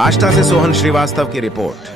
आष्टा से सोहन श्रीवास्तव की रिपोर्ट।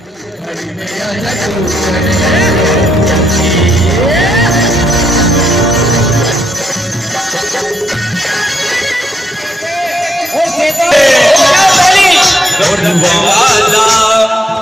वाला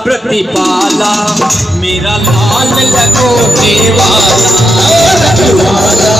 प्रतिपाला मेरा लाल लकोटे वाला वाला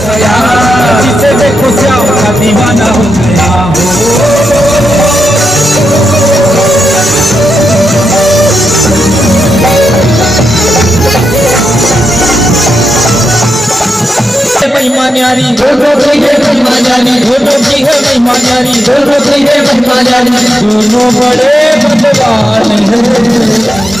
दोनों की है महिमान्यारी दोनों की है महिमान्यारी दोनों की है महिमान्यारी दोनों बड़े बलवान हैं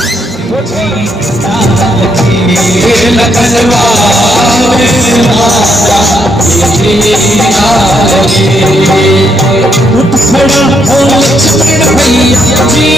उठ खड़ा हो लक्ष्मण भैया जी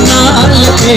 नाल के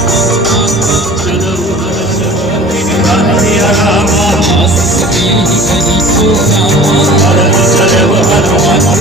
हर्ष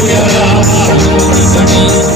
क्या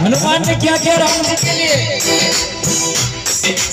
हनुमान ने क्या किया राम जी के लिए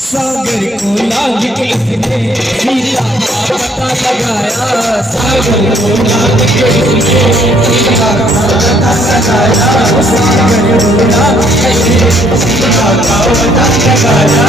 सागर को लाल के लिए सीता पता लगाया? सागर को लाल के लिए सीता पता लगाया? सागर को लाल के लिए सीता पता लगाया?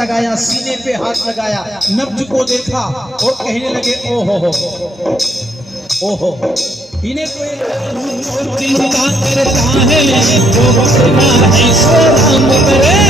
लगाया, सीने पे हाथ लगाया, नब्ज को देखा और कहने लगे ओ हो हो ओ हो इन्हें तो करे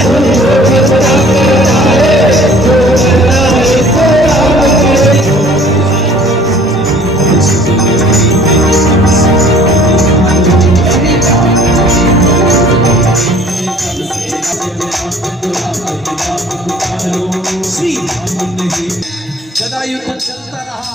श्री युद्ध चलता रहा।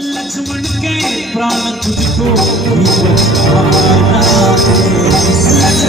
लक्ष्मण के प्राण तुझको लक्ष्मण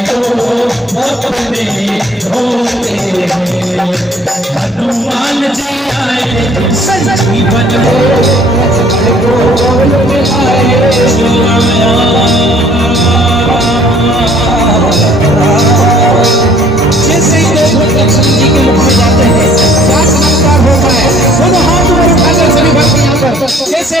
जैसे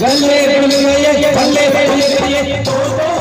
गले गले बल्ले बल्ले